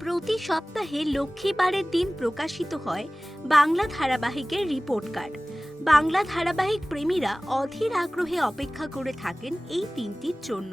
প্রতি সপ্তাহে লক্ষ্মীবারের দিন প্রকাশিত হয় বাংলা ধারাবাহিকের রিপোর্ট কার্ড। বাংলা ধারাবাহিক প্রেমীরা অধীর আগ্রহে অপেক্ষা করে থাকেন এই দিনটির জন্য।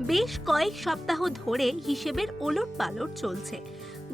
বেশ কয়েক সপ্তাহ ধরে হিসেবের ওলট পালট চলছে।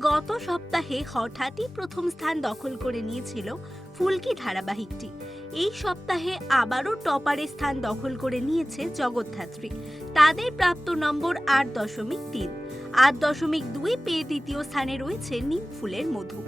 গত সপ্তাহে হঠাৎই প্রথম স্থান দখল করে নিয়েছিল ফুলকি ধারাবাহিকটি। এই সপ্তাহে আবারও টপারে স্থান দখল করে নিয়েছে জগদ্ধাত্রী। তাদের প্রাপ্ত নম্বর আট দশমিক তিন। আট দশমিক দুই পেয়ে দ্বিতীয় স্থানে রয়েছে নিম ফুলের মধু।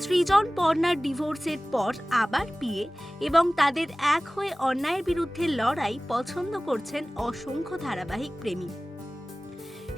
সৃজন পর্নার ডিভোর্সের পর আবার বিয়ে এবং তাদের এক হয়ে অন্যায়ের বিরুদ্ধে লড়াই পছন্দ করছেন অসংখ্য ধারাবাহিক প্রেমী।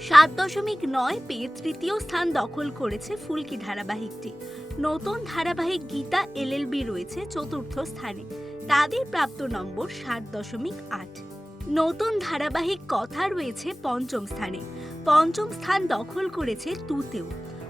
সাত দশমিক নয় পেয়ে তৃতীয় স্থান দখল করেছে ফুলকি ধারাবাহিকটি। নতুন ধারাবাহিক গীতা এলএলবি রয়েছে চতুর্থ স্থানে। তাদের প্রাপ্ত নম্বর সাত দশমিক আট। নতুন ধারাবাহিক কথা রয়েছে পঞ্চম স্থানে। পঞ্চম স্থান দখল করেছে তুতেও।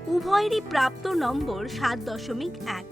উভয়েরই প্রাপ্ত নম্বর সাত দশমিক এক।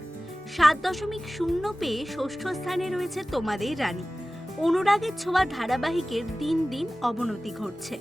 সাত দশমিক শূন্য পেয়ে ষষ্ঠ স্থানে রয়েছে তোমাদের রানী। অনুরাগের ছোঁয়া ধারাবাহিকের দিন দিন অবনতি ঘটছে।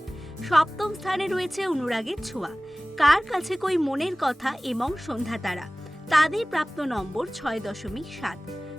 সপ্তম স্থানে রয়েছে অনুরাগের ছোঁয়া। কার কাছে কই মনের কথা এবং সন্ধ্যা তারা? তাদের প্রাপ্ত নম্বর ছয় দশমিক সাত।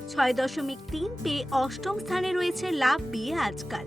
ছয় দশমিক তিন পেয়ে অষ্টম স্থানে রয়েছে লাভ বিয়ে আজকাল।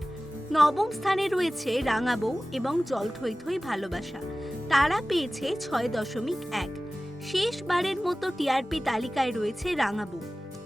নবম স্থানে রয়েছে রাঙাবৌ এবং জল থই থই ভালোবাসা। তারা পেয়েছে ছয় দশমিক এক। শেষবারের মতো টিআরপি তালিকায় রয়েছে রাঙাবৌ।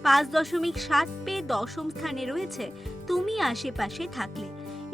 পাঁচ দশমিক সাত পেয়ে দশম স্থানে রয়েছে তুমি আশেপাশে থাকলে।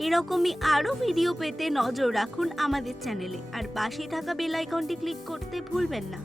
এরকমই আরও ভিডিও পেতে নজর রাখুন আমাদের চ্যানেলে। আর পাশে থাকা বেল আইকনটি ক্লিক করতে ভুলবেন না।